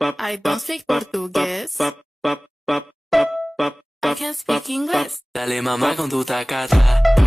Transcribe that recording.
I don't speak portugués. I can speak English. Dale mamá con tu tacata.